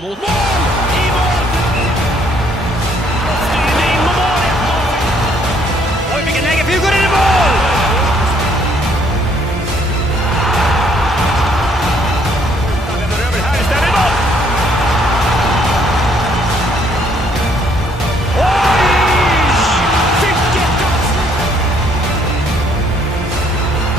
不错